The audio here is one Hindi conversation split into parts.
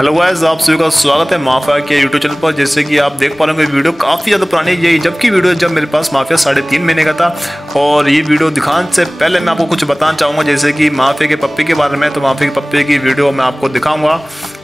हेलो गाइस, आप सभी का स्वागत है माफिया के यूट्यूब चैनल पर। जैसे कि आप देख पा रहे होंगे वीडियो काफ़ी ज़्यादा पुरानी है। ये जबकि वीडियो जब मेरे पास माफिया साढ़े तीन महीने का था और ये वीडियो दिखाने से पहले मैं आपको कुछ बताना चाहूँगा। जैसे कि माफिया के पप्पे के बारे में तो माफिया के पप्पे की वीडियो मैं आपको दिखाऊँगा।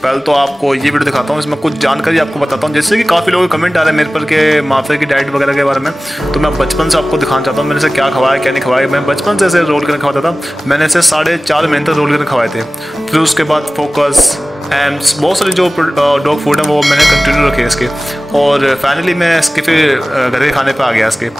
पहले तो आपको ये वीडियो दिखाता हूँ, इसमें कुछ जानकारी आपको बताता हूँ। जैसे कि काफ़ी लोग कमेंट आ रहे हैं मेरे पर के माफिया की डाइट वगैरह के बारे में। तो मैं बचपन से आपको दिखाना चाहता हूँ, मैंने से क्या खवाया, क्या नहीं खवाया। मैं बचपन से ऐसे रोल करके खवाता था। मैंने इसे साढ़े चार महीने तक रोल करके खवाए थे। फिर उसके बाद फोकस एम्स बहुत सारे जो डॉग फ़ूड हैं, वो मैंने कंटिन्यू रखे इसके। और फाइनली मैं इसके फिर घर के खाने पर आ गया इसके।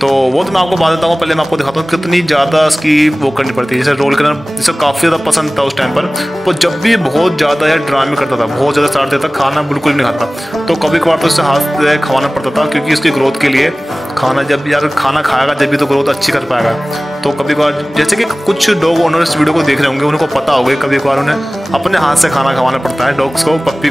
तो वो तो मैं आपको बता देता हूँ, पहले मैं आपको दिखाता हूँ कितनी ज़्यादा इसकी वो करनी पड़ती है। जैसे रोल करना, जैसे काफ़ी ज़्यादा पसंद था उस टाइम पर, वो जब भी बहुत ज़्यादा यार ड्रामे करता था, बहुत ज़्यादा स्टार्ट देता खाना बिल्कुल नहीं खाता। तो कभी कभार तो इससे हाथ खवाना पड़ता था, क्योंकि इसकी ग्रोथ के लिए खाना जब यार खाना खाएगा, जब भी तो ग्रोथ अच्छी कर पाएगा। तो कभी कभार जैसे कि कुछ डॉग ओनर इस वीडियो को देख रहे होंगे, उनको पता होगा कभी कभार उन्हें अपने हाथ से खाना खवाना पड़ता है डॉग्स को पप्पी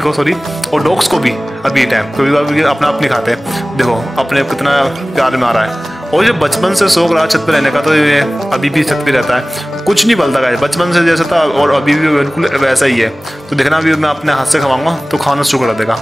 को सॉरी और डॉग्स को भी अभी टाइम कभी कभी अपना अपनी खाते। हैं देखो, अपने कितना प्यार में आ रहा है। और ये बचपन से शौक रहा छत पर रहने का तो ये अभी भी छत पर रहता है। कुछ नहीं बलता है बचपन से जैसा था और अभी भी बिल्कुल वैसा ही है। तो देखना अभी मैं अपने हाथ से खवाऊँगा तो खाना शुरू कर देगा।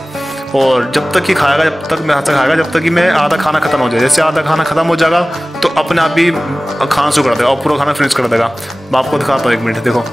और जब तक ही खाएगा, जब तक मैं हाथ से खाएगा, जब तक कि मैं आधा खाना खत्म हो जाए। जैसे आधा खाना खत्म हो जाएगा तो अपने आप ही खाना शुरू कर देगा और पूरा खाना फिनिश कर देगा। मैं आपको दिखाता हूँ एक मिनट देखो।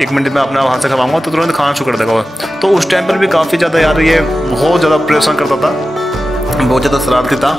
एक मिनट में अपना हाथ से खवाऊँगा तो तुरंत खाना शुरू कर देगा तो उस टाइम पर भी काफ़ी ज़्यादा यार ये बहुत ज़्यादा परेशान करता था, बहुत ज़्यादा शरारती था।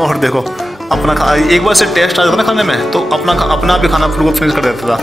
और देखो अपना खा एक बार से टेस्ट आ जाता ना खाने में तो अपना अपना भी खाना फुल को फिनिश कर देता था।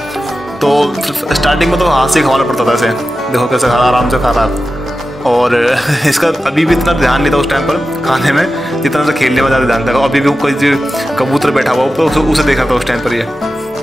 तो स्टार्टिंग में तो हाथ से खवाना पड़ता था ऐसे। देखो कैसे खा रहा आराम से खा रहा। और इसका अभी भी इतना ध्यान नहीं था उस टाइम पर खाने में जितना से खेलने में ज़्यादा ध्यान था। अभी भी कोई जो कबूतर बैठा हुआ तो उसे देखा था उस टाइम पर ये।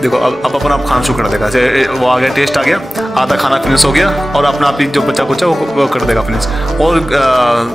देखो अब अब अपना आप खाना शुरू कर देगा। जैसे वो आ गया टेस्ट आ गया आधा खाना फिनिश हो गया और अपना आप ही जो बच्चा कुचा वो, वो कर देगा फिनिश और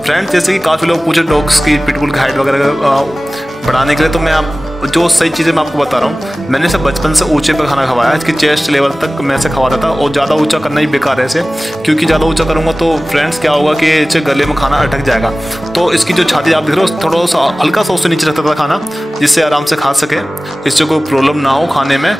फ्रेंड्स जैसे कि काफ़ी लोग पूछे डॉग्स की पिटबुल की हाइट वगैरह बढ़ाने के लिए तो मैं आप, जो सही चीज़ें मैं आपको बता रहा हूँ, मैंने इसे बचपन से ऊँचे पर खाना खवाया इसकी चेस्ट लेवल तक मैं इसे खवाता था और ज़्यादा ऊँचा करना ही बेकार है इसे, क्योंकि ज़्यादा ऊँचा करूँगा तो फ्रेंड्स क्या होगा कि इसे गले में खाना अटक जाएगा। तो इसकी जो छाती आप देख रहे हो थोड़ा सा हल्का सा उससे नीचे रखता था खाना, जिससे आराम से खा सके इससे कोई प्रॉब्लम ना हो खाने में,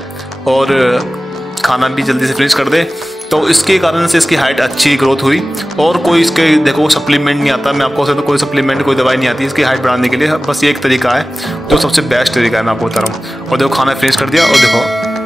और खाना भी जल्दी से फिनिश कर दे तो इसके कारण से इसकी हाइट अच्छी ग्रोथ हुई। और कोई इसके, देखो सप्लीमेंट नहीं आता। मैं आपको तो कोई सप्लीमेंट कोई दवाई नहीं आती इसकी हाइट बढ़ाने के लिए। बस ये एक तरीका है, जो सबसे बेस्ट तरीका है मैं आपको बता रहा हूँ। और देखो, खाना फिनिश कर दिया। और देखो,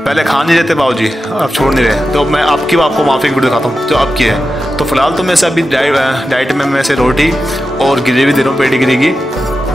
पहले खा नहीं रहते बाबू जी अब छोड़ नहीं रहे। तो मैं आपकी आपको माफ़ी वीडियो दिखाता हूँ, जो आपकी है। तो फ़िलहाल तो मैं से अभी डाइट में मैं से रोटी और ग्रेवी दे रहा हूँ पेडी की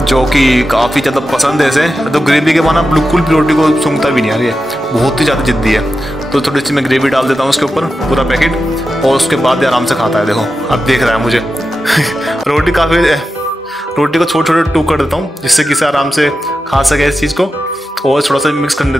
जो कि काफ़ी ज़्यादा पसंद है इसे। तो ग्रेवी के माना बिल्कुल भी रोटी को सूंघता भी नहीं आ रही है। बहुत ही ज़्यादा जिद्दी है। तो थोड़ी सी मैं ग्रेवी डाल देता हूँ उसके ऊपर, पूरा पैकेट और उसके बाद आराम से खाता है, देखो। अब देख रहा है मुझे। रोटी काफ़ी, रोटी को छोटे छोटे टूक कर देता हूँ, जिससे कि आराम से खा सके इस चीज़ को। और थोड़ा सा मिक्स कर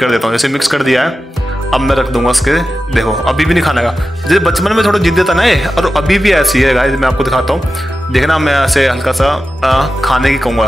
कर देता हूँ। जैसे मिक्स कर दिया है अब मैं रख दूँगा उसके। देखो अभी भी नहीं खाने का। जैसे बचपन में थोड़ा जिद्द था ना ये और अभी भी ऐसी है गाइस मैं आपको दिखाता हूँ। देखना मैं ऐसे हल्का सा आ, खाने की कहूँगा।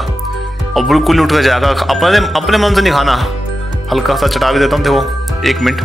और बिल्कुल उठ कर जाएगा। अपने अपने मन से नहीं खाना। हल्का सा चटा भी देता हूँ देखो एक मिनट।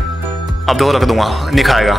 अब देखो रख दूँगा। नहीं खाएगा।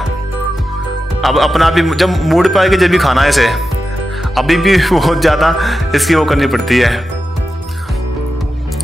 अब अपना भी जब मूड पाएगी जब भी खाना है इसे। अभी भी बहुत ज़्यादा इसकी वो करनी पड़ती है।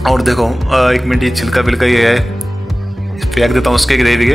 और देखो एक मिनट ये छिलका विलका ये है। फेंक देता हूँ उसके ग्रेवी के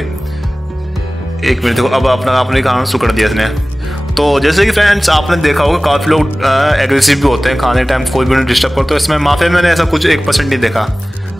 एक मिनट, देखो, अब अपना, आपने खाना कर दिया इसने। तो जैसे कि फ्रेंड्स आपने देखा होगा, काफ़ी लोग एग्रेसिव भी होते हैं खाने टाइम कोई भी उन्हें डिस्टर्ब करते तो इसमें माफे, मैंने ऐसा कुछ एक परसेंट नहीं देखा।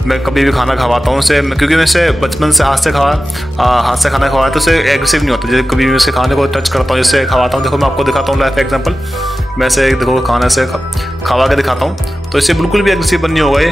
मैं कभी भी खाना खवाता हूँ उसे क्योंकि मैं इसे बचपन से हाथ से खवा हाथ से खाना खवाया तो उसे एग्रेसिव नहीं होता। जैसे कभी भी उसे खाने को टच करता हूँ, जैसे खवाता हूँ, देखो, मैं आपको दिखाता हूँ लाइफ एग्ज़ाम्पल मैं इसे, देखो, खाना से खवा के दिखाता हूँ। तो इससे बिल्कुल भी एग्रेसिव बननी होगा ये,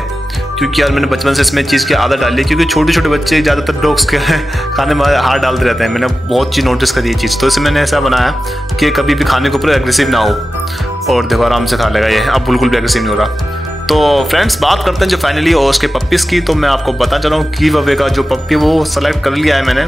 क्योंकि यार मैंने बचपन से इसमें चीज़ की आदत डाली है क्योंकि छोटे छोटे बच्चे ज़्यादातर डॉग्स के खाने में हाथ डालते रहते हैं। मैंने बहुत चीज़ नोटिस करी ये चीज़। तो इसे मैंने ऐसा बनाया कि कभी भी खाने के ऊपर एग्रेसिव ना हो, और देखो आराम से खा लेगा ये। अब बिल्कुल भी एग्रेसिव नहीं हो रहा। तो फ्रेंड्स बात करते हैं जो फाइनली और उसके पप्पीज़ की तो मैं आपको बता चला हूँ की ववे का जो पप्पी वो सेलेक्ट कर लिया है मैंने,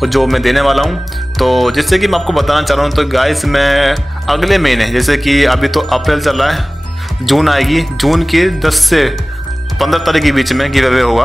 और जो मैं देने वाला हूँ। तो जिससे कि मैं आपको बताना चाह रहा हूँ तो गाइस मैं अगले महीने, जैसे कि अभी तो अप्रैल चल रहा है जून आएगी। जून के 10 से पंद्रह तारीख के बीच में गिव अवे होगा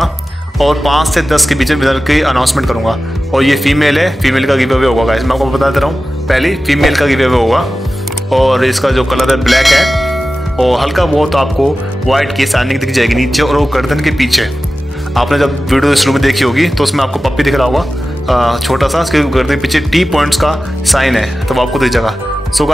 और पाँच से दस के बीच में विनर की अनाउंसमेंट करूँगा। और ये फीमेल है फीमेल का गिव अवे होगा मैं आपको बता दे रहा हूँ। पहली फीमेल का गिव अवे होगा और इसका जो कलर है ब्लैक है। और हल्का बहुत आपको व्हाइट की शाइनिंग दिख जाएगी नीचे और वो गर्दन के पीछे। आपने जब वीडियो शुरू में देखी होगी तो उसमें आपको पप्पी दिख रहा होगा। छोटा सा उसके गर्दन के पीछे टी पॉइंट्स का साइन है तो आपको दिख जाएगा। सो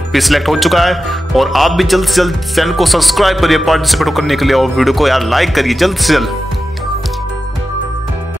गाइस पी सिलेक्ट हो चुका है। और आप भी जल्द से जल्द चैनल को सब्सक्राइब करिए पार्टिसिपेट करने के लिए और वीडियो को यार लाइक करिए, जल्द से जल्द।